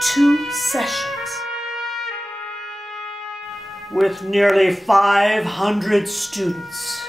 two sessions with nearly 500 students.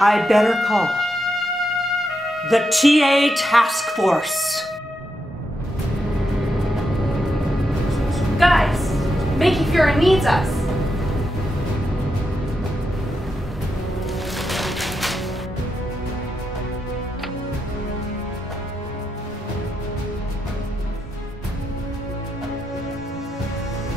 I better call the TA Task Force. Guys, Menke-Fury needs us.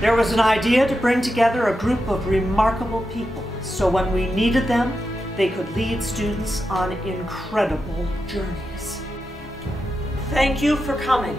There was an idea to bring together a group of remarkable people so when we needed them, they could lead students on incredible journeys. Thank you for coming.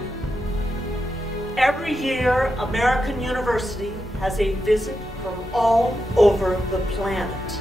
Every year, American University has a visit from all over the planet.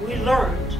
We learned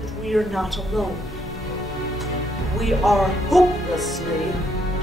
that we are not alone. We are hopelessly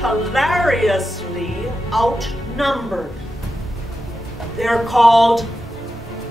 hilariously outnumbered. They're called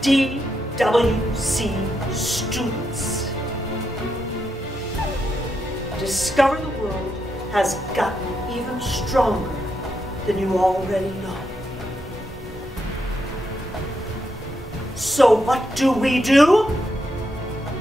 DWC students. Discover the World has gotten even stronger than you already know. So what do we do?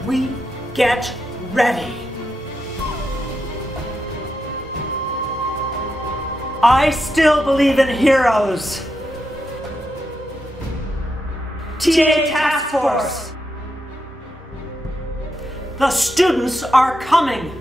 We get ready. I still believe in heroes. TA Task Force. The students are coming.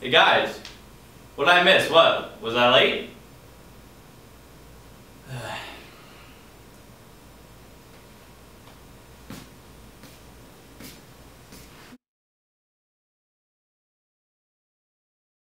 Hey guys, what did I miss? What? Was I late?